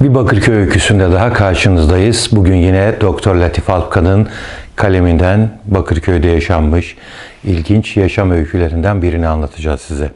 Bir Bakırköy öyküsünde daha karşınızdayız. Bugün yine Doktor Latif Alpkan'ın kaleminden Bakırköy'de yaşanmış ilginç yaşam öykülerinden birini anlatacağız size.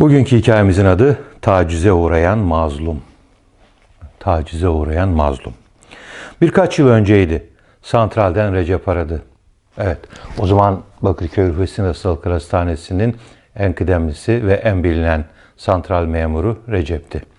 Bugünkü hikayemizin adı Tacize Uğrayan Mazlum. Tacize Uğrayan Mazlum. Birkaç yıl önceydi. Santral'den Recep aradı. Evet, o zaman Bakırköy Rüfesin Hastalıklar Hastanesi'nin en kıdemlisi ve en bilinen santral memuru Recep'ti.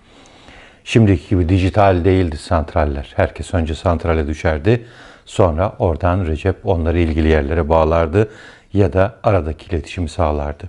Şimdiki gibi dijital değildi santraller. Herkes önce santrale düşerdi. Sonra oradan Recep onları ilgili yerlere bağlardı ya da aradaki iletişimi sağlardı.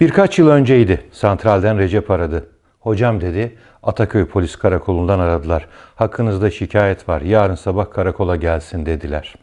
Birkaç yıl önceydi. Santralden Recep aradı. Hocam dedi, Ataköy Polis Karakolu'ndan aradılar. Hakkınızda şikayet var. Yarın sabah karakola gelsin dediler.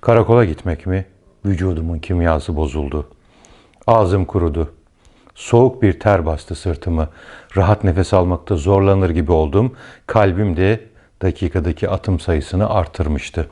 Karakola gitmek mi? Vücudumun kimyası bozuldu. Ağzım kurudu. Soğuk bir ter bastı sırtımı. Rahat nefes almakta zorlanır gibi oldum. Kalbim de dakikadaki atım sayısını artırmıştı.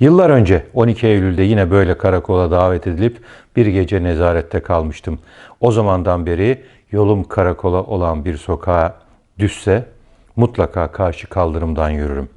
Yıllar önce 12 Eylül'de yine böyle karakola davet edilip bir gece nezarette kalmıştım. O zamandan beri yolum karakola olan bir sokağa düşse mutlaka karşı kaldırımdan yürürüm.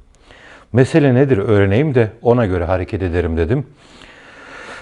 Mesele nedir öğreneyim de ona göre hareket ederim dedim.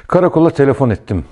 Karakola telefon ettim.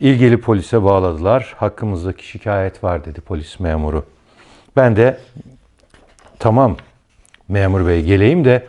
İlgili polise bağladılar. Hakkımızdaki şikayet var dedi polis memuru. Ben de tamam memur bey geleyim de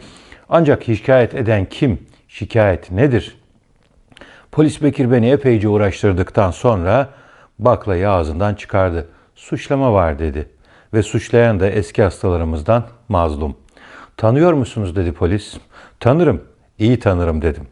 ancak şikayet eden kim? Şikayet nedir? Polis Bekir beni epeyce uğraştırdıktan sonra baklayı ağzından çıkardı. Suçlama var dedi. Ve suçlayan da eski hastalarımızdan mazlum. Tanıyor musunuz dedi polis. Tanırım, iyi tanırım dedim.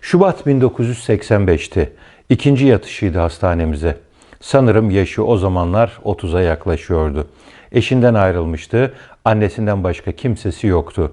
Şubat 1985'ti. İkinci yatışıydı hastanemize. Sanırım yaşı o zamanlar 30'a yaklaşıyordu. Eşinden ayrılmıştı. Annesinden başka kimsesi yoktu.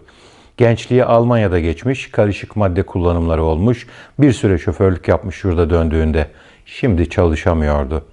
Gençliği Almanya'da geçmiş, karışık madde kullanımları olmuş, bir süre şoförlük yapmış yurda döndüğünde. Şimdi çalışamıyordu.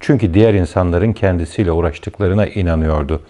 Çünkü diğer insanların kendisiyle uğraştıklarına inanıyordu.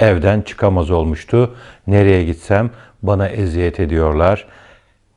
Evden çıkamaz olmuştu. Nereye gitsem bana eziyet ediyorlar.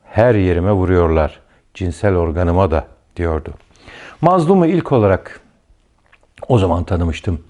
Her yerime vuruyorlar. Cinsel organıma da diyordu. Mazlumu ilk olarak o zaman tanımıştım.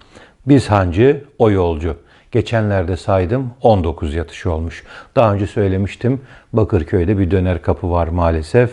Biz hancı, o yolcu. Geçenlerde saydım 19 yatışı olmuş. Daha önce söylemiştim Bakırköy'de bir döner kapı var maalesef.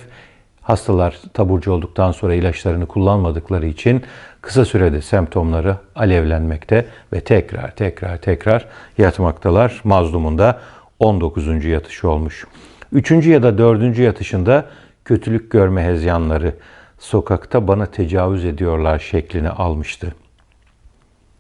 Hastalar taburcu olduktan sonra ilaçlarını kullanmadıkları için kısa sürede semptomları alevlenmekte ve tekrar tekrar tekrar yatmaktalar. Mazlumun da 19. yatışı olmuş. 3. ya da 4. yatışında kötülük görme hezyanları sokakta bana tecavüz ediyorlar şeklini almıştı.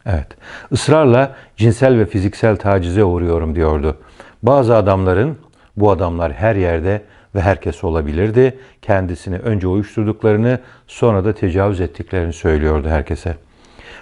Evet. Israrla cinsel ve fiziksel tacize uğruyorum diyordu. Bazı adamların, bu adamlar her yerde ve herkes olabilirdi. Kendisini önce uyuşturduklarını, sonra da tecavüz ettiklerini söylüyordu herkese.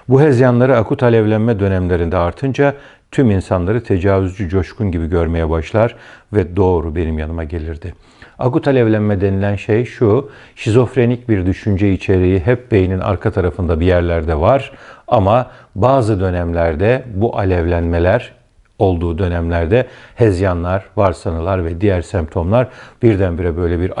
Bu hezyanları akut alevlenme dönemlerinde artınca tüm insanları tecavüzcü coşkun gibi görmeye başlar ve doğru benim yanıma gelirdi. Akut alevlenme denilen şey şu, şizofrenik bir düşünce içeriği hep beynin arka tarafında bir yerlerde var ama bazı dönemlerde bu alevlenmeler olduğu dönemlerde hezyanlar, varsanılar ve diğer semptomlar birdenbire böyle bir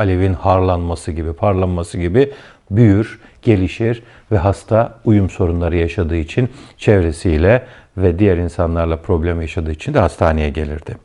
alevin harlanması gibi, parlanması gibi büyür, gelişir ve hasta uyum sorunları yaşadığı için çevresiyle ve diğer insanlarla problem yaşadığı için de hastaneye gelirdi.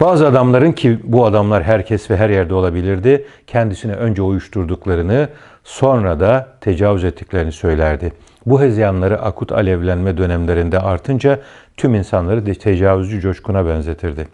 Bazı adamların ki bu adamlar herkes ve her yerde olabilirdi, kendisine önce uyuşturduklarını, sonra da tecavüz ettiklerini söylerdi. Bu hezyanları akut alevlenme dönemlerinde artınca tüm insanları tecavüzcü coşkuna benzetirdi.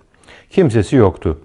Kimsesi yoktu.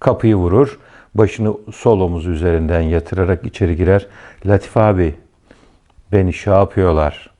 Kapıyı vurur, başını sol omuz üzerinden yatırarak içeri girer. Latif abi beni şey yapıyorlar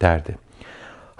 derdi.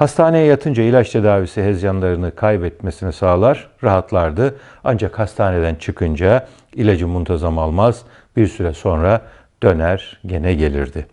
Hastaneye yatınca ilaç tedavisi hezyanlarını kaybetmesini sağlar, rahatlardı. Ancak hastaneden çıkınca ilacı muntazam almaz, bir süre sonra döner gene gelirdi.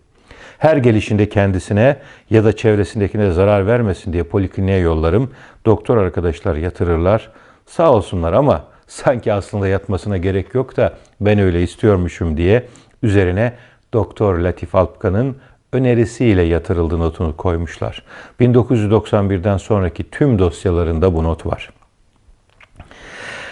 Her gelişinde kendisine ya da çevresindekine zarar vermesin diye polikliniğe yollarım. Doktor arkadaşlar yatırırlar. Sağ olsunlar ama sanki aslında yatmasına gerek yok da ben öyle istiyormuşum diye üzerine Doktor Latif Alpkan'ın önerisiyle yatırıldı notunu koymuşlar. 1991'den sonraki tüm dosyalarında bu not var.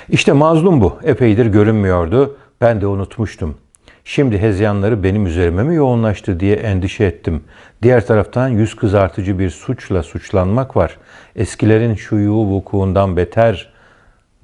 İşte mazlum bu. Epeydir görünmüyordu. Ben de unutmuştum. Şimdi hezyanları benim üzerime mi yoğunlaştı diye endişe ettim. Diğer taraftan yüz kızartıcı bir suçla suçlanmak var. Eskilerin şuyu vukuundan beter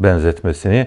benzetmesini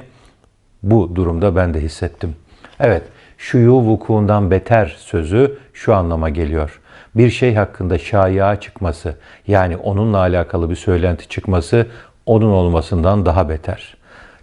bu durumda ben de hissettim. Evet, şuyu vukuundan beter sözü şu anlama geliyor. Bir şey hakkında şaya çıkması, yani onunla alakalı bir söylenti çıkması onun olmasından daha beter.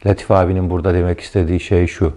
Latif abinin burada demek istediği şey şu.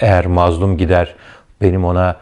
Eğer mazlum gider benim ona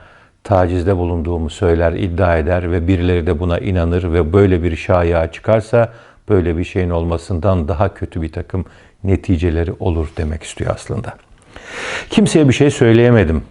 tacizde bulunduğumu söyler, iddia eder ve birileri de buna inanır ve böyle bir şaya çıkarsa böyle bir şeyin olmasından daha kötü bir takım neticeleri olur demek istiyor aslında. Kimseye bir şey söyleyemedim.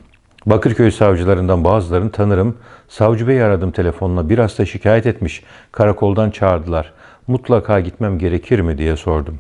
Bakırköy savcılarından bazılarını tanırım. Savcı Bey'i aradım telefonla. Bir hasta şikayet etmiş. Karakoldan çağırdılar. Mutlaka gitmem gerekir mi diye sordum.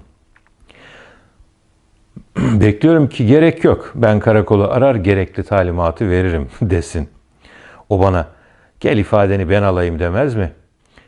Bekliyorum ki gerek yok. Ben karakolu arar gerekli talimatı veririm desin. O bana gel ifadeni ben alayım demez mi?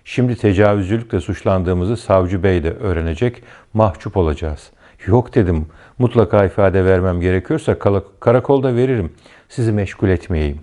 Şimdi tecavüzcülükle suçlandığımızı savcı bey de öğrenecek. Mahcup olacağız. Yok dedim. Mutlaka ifade vermem gerekiyorsa karakolda veririm. Sizi meşgul etmeyeyim.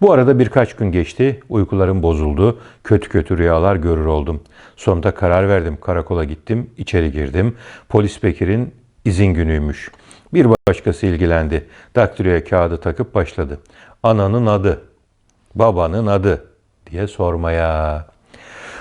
Bu arada birkaç gün geçti. Uykularım bozuldu. Kötü kötü rüyalar görür oldum. Sonunda karar verdim. Karakola gittim. içeri girdim. Polis Bekir'in izin günüymüş. Bir başkası ilgilendi. Daktiloya kağıdı takıp başladı. Ananın adı, babanın adı diye sormaya.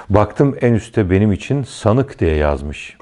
Baktım en üstte benim için sanık diye yazmış.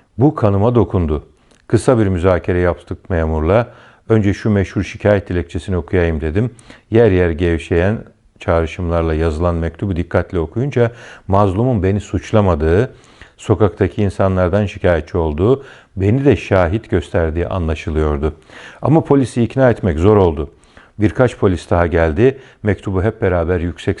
Bu kanıma dokundu. Kısa bir müzakere yaptık memurla. Önce şu meşhur şikayet dilekçesini okuyayım dedim. Yer yer gevşeyen çağrışımlarla yazılan mektubu dikkatle okuyunca mazlumun beni suçlamadığı, sokaktaki insanlardan şikayetçi olduğu, beni de şahit gösterdiği anlaşılıyordu. Ama polisi ikna etmek zor oldu. Birkaç polis daha geldi. Mektubu hep beraber yüksek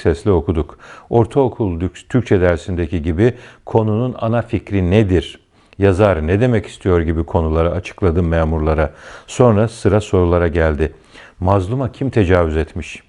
sesle okuduk. Ortaokul Türkçe dersindeki gibi konunun ana fikri nedir? Yazar ne demek istiyor gibi konuları açıkladım memurlara. Sonra sıra sorulara geldi. Mazluma kim tecavüz etmiş?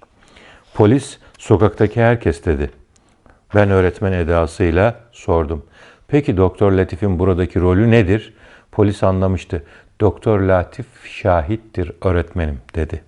Polis sokaktaki herkes dedi. Ben öğretmen edasıyla sordum. Peki Doktor Latif'in buradaki rolü nedir? Polis anlamıştı. Doktor Latif şahittir öğretmenim dedi.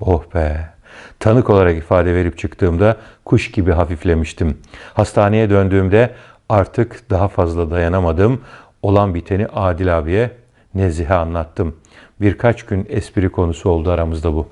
Oh be! Tanık olarak ifade verip çıktığımda kuş gibi hafiflemiştim. Hastaneye döndüğümde artık daha fazla dayanamadım. Olan biteni Adil abiye Nezih'e anlattım. Birkaç gün espri konusu oldu aramızda bu.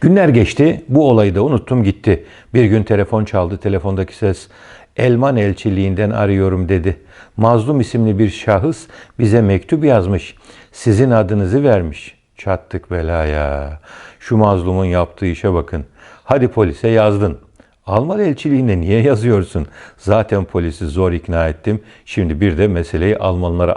Günler geçti. Bu olayı da unuttum gitti. Bir gün telefon çaldı. Telefondaki ses Elman elçiliğinden arıyorum dedi. Mazlum isimli bir şahıs bize mektup yazmış. Sizin adınızı vermiş. Çattık belaya. Şu mazlumun yaptığı işe bakın. Hadi polise yazdın. Alman elçiliğine niye yazıyorsun? Zaten polisi zor ikna ettim. Şimdi bir de meseleyi Almanlara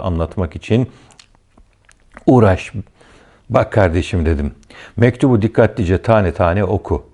anlatmak için uğraş. Bak kardeşim dedim. Mektubu dikkatlice tane tane oku.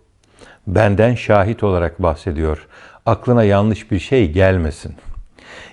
Benden şahit olarak bahsediyor. Aklına yanlış bir şey gelmesin.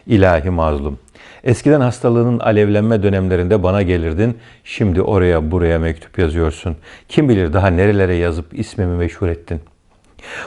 İlahi mazlum. Eskiden hastalığının alevlenme dönemlerinde bana gelirdin. Şimdi oraya buraya mektup yazıyorsun. Kim bilir daha nerelere yazıp ismimi meşhur ettin.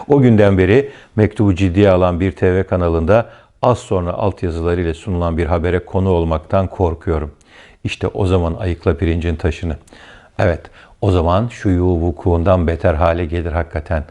O günden beri mektubu ciddiye alan bir TV kanalında az sonra altyazılarıyla sunulan bir habere konu olmaktan korkuyorum. İşte o zaman ayıkla pirincin taşını. Evet, o zaman şu yuğu vukuundan beter hale gelir hakikaten.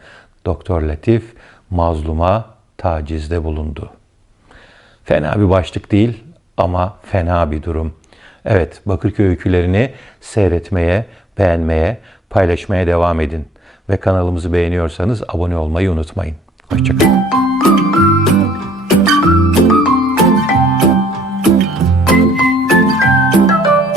Doktor Latif mazluma tacizde bulundu. Fena bir başlık değil ama fena bir durum. Evet, Bakırköy öykülerini seyretmeye, beğenmeye, paylaşmaya devam edin. Ve kanalımızı beğeniyorsanız abone olmayı unutmayın. Hoşçakalın.